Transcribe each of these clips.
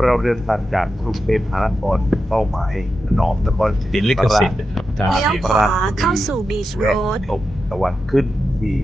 เราเดินทางจากกรุงเทพมหานครเป็นเป้าหมายหนอมนครศรีติดลิขสิทธิ์นะครับทางเลี้ยวนี้ขวาเข้าสู่บีชโรแวะด ตกตะวันขึ้นที่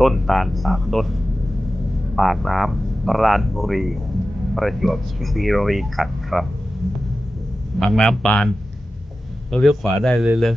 ต้นตาลสามต้นปากน้ำปราณบุรี ประจวบคีรีขันธ์ครับ บางน้ำปานเราเลี้ยวขวาได้เลยเลย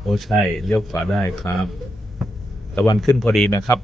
โอ้ใช่เลี้ยวขวาได้ครับ ตะวันขึ้นพอดีนะครับ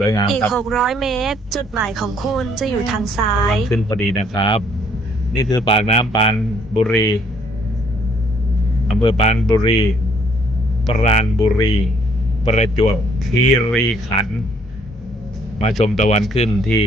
สวยงามอีก ครับ600 เมตร จุดหมายของคุณจะอยู่ทางซ้าตะวัยนขึ้นพอดีนะครับ นี่คือปากน้ำปานบุรีอำเภอปานบุรี ปราณบุรี ประจวบคีรีขันธ์มาชมตะวันขึ้นที่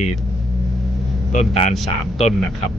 ต้นตาลสามต้นนะครับ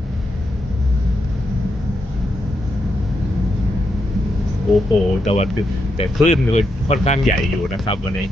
โอ้โหตะวันขึ้นแต่คลื่นก็ค่อนข้างใหญ่อยู่นะครับ วันนี้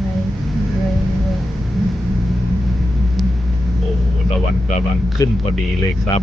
โอ้ โหตะวันกำลังขึ้นพอดีเลยครับ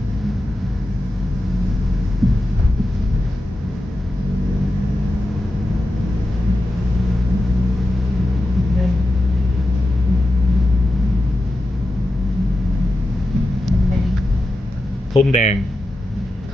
ทุ่งแดง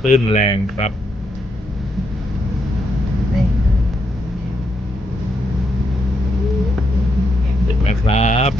คลื่นแรงครับ ถึงแล้วครับ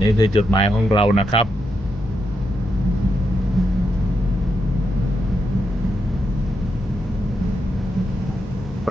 นี่คือจุดหมายของเรานะครับ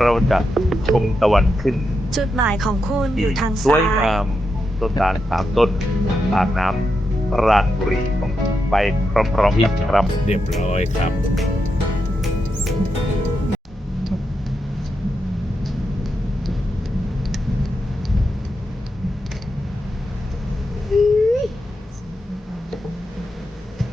เราจะชมตะวันขึ้นจุดหมายของคุณอยู่ทางสวยซ้ายงามต้นตาลสามต้นปากน้ำปราณบุรีต้องไปพร้อมๆที่กันจคอรัดบเรียบร้อยครับ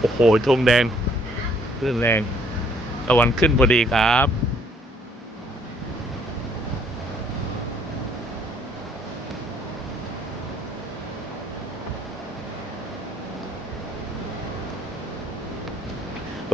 โอ้โหธงแดงขึ้นแรงตะวันขึ้นพอดีครับ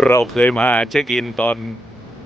เราเคยมาเช็คอินตอน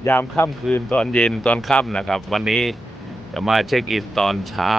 ยามค่ำคืนตอนเย็นตอนค่ำนะครับ วันนี้จะมาเช็คอินตอนเช้า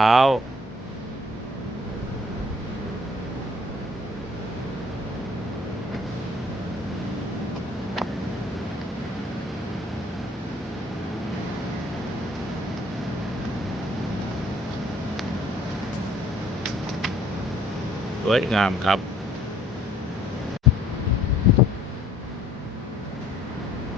วยงามครับ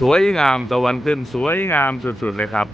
สวยงามตะวันขึ้นสวยงามสุด ๆ เลยครับ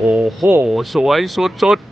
โอ้โห สวยสุดๆ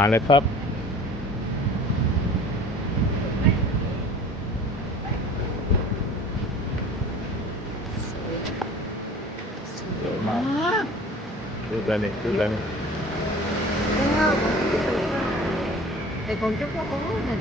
อ่านเลยครับสวยมากดูแล้วนี่ดูแล้วนี่ไอ้ของเจ้าพ่อโอ้นั่น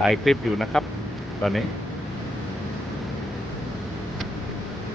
ถ่ายคลิปอยู่นะครับ ตอนนี้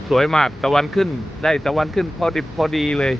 สวยมากตะวันขึ้นได้ตะวันขึ้นพอดิบพอดีเลย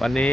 วันนี้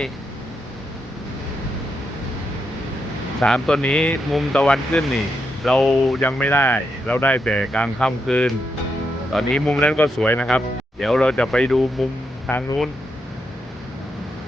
สามตัวนี้มุมตะวันขึ้นนี่ เรายังไม่ได้ เราได้แต่กลางค่ำคืน ตอนนี้มุมนั้นก็สวยนะครับ เดี๋ยวเราจะไปดูมุมทางนู้น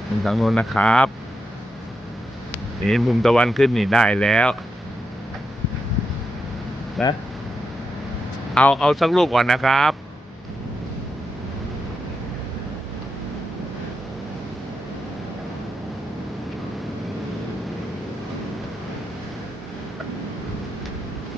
มุมทางนู้นนะครับนี่มุมตะวันขึ้นนี่ได้แล้วนะเอาเอาสักรูปก่อนนะครับ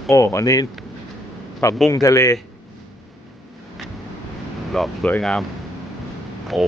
โอ้ อันนี้ผักบุ้งทะเลดอกสวยงาม โอ้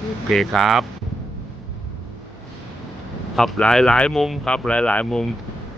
โอเคครับ ครับหลายหลายมุมครับหลายหลายมุม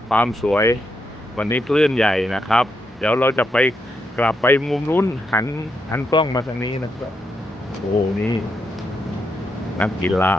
ความสวย วันนี้คลื่นใหญ่นะครับ เดี๋ยวเราจะไปกลับไปมุมนู้นหันหันกล้องมาทางนี้นะครับโอ้นี่นักกีฬา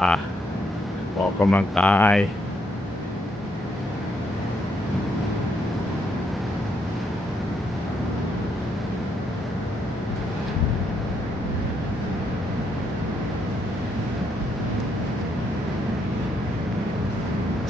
ออกกำลังกาย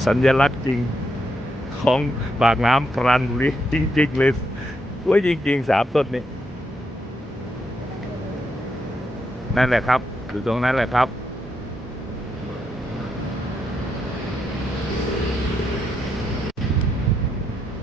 สัญลักษณ์จริง ของปากน้ำปราณบุรีจริง ๆ เลยสวยจริงๆสามต้นนี้นั่นแหละครับ อยู่ตรงนั้นแหละครับ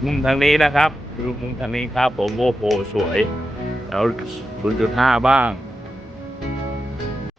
มุมทางนี้นะครับดูมุมทางนี้ครับ ผมโอ้โหสวย แล้ว 0.5 บ้าง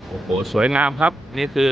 โอ้โหสวยงามครับ นี่คือ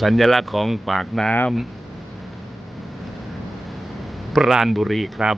สัญลักษณ์ของปากน้ำ ปราณบุรีครับ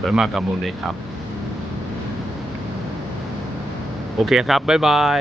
สวยมากกับมุมนี้ครับ โอเคครับ บ๊ายบาย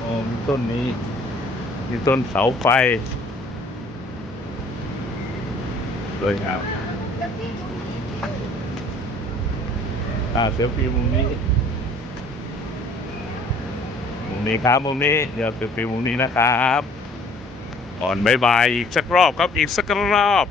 อ๋อมีต้นนี้ มีต้นเสาไฟสวยงามอ่าเซลฟี่มุมนี้ มุมนี้ครับ มุมนี้ เดี๋ยวเซลฟี่มุมนี้นะครับก่อนบายบายอีกสักรอบครับ อีกสักรอบ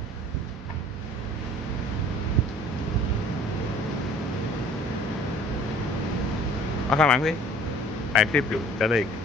มาข้างหลังสิถ่ายคลิปอยู่จะได้อ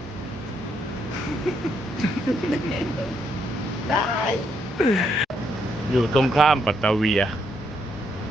ยู่ตรงข้ามปัตตาเวีย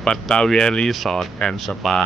ปัตตาเวียรีสอร์ทแอนด์สปา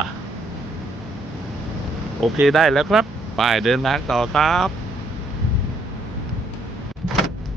โอเคได้แล้วครับ ไปเดินทางต่อครับ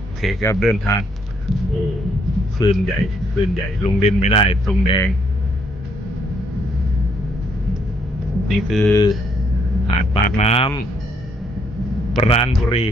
โอเคครับเดินทาง โอ้คลื่นใหญ่คลื่นใหญ่ ลงเล่นไม่ได้ตรงแดง นี่คือหาดปากน้ำปราณบุรี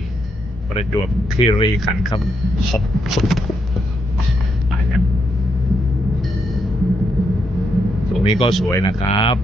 ประจวบคีรีขันธ์ครับฮอบฮอบไปแล้วตรงนี้ก็สวยนะครับ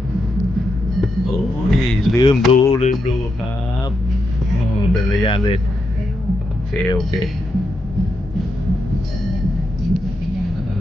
โอ้ย ลืมดู ลืมดูครับโอ้เดินระยะเลย โอเค โอเค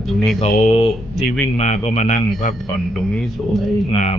ตรงนี้เขาที่วิ่งมาก็มานั่งพักผ่อนตรงนี้สวยงาม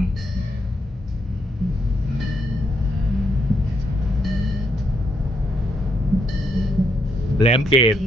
แหลมเกต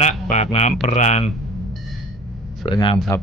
ณปากน้ำปราณสวยงามครับ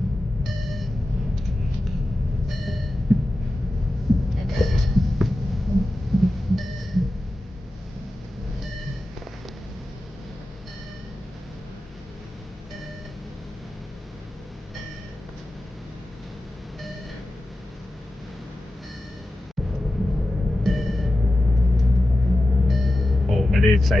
ไม่ได้ใส่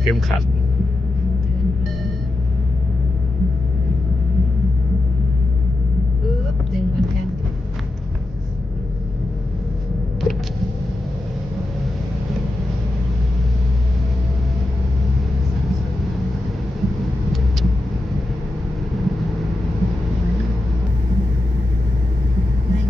เข้มขัดปึ๊บดึงเหมือนกัน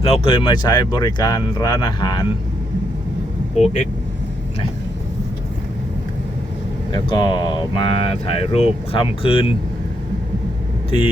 เราเคยมาใช้บริการร้านอาหาร OX นะ แล้วก็มาถ่ายรูปค่ำคืน ที่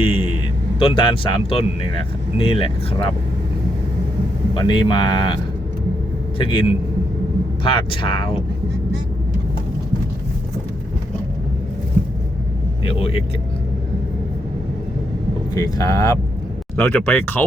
ต้นตาลสามต้นนี่นะนี่แหละครับ วันนี้มาเช็คอินภาคเช้านี่ OX โอเคครับ เราจะไปเขา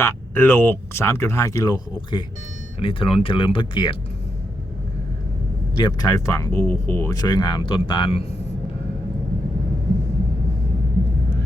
กะโหลก 3.5 กิโล โอเค อันนี้ถนนเฉลิมพระเกียรติ เรียบชายฝั่งโอ้โหสวยงามต้นตาล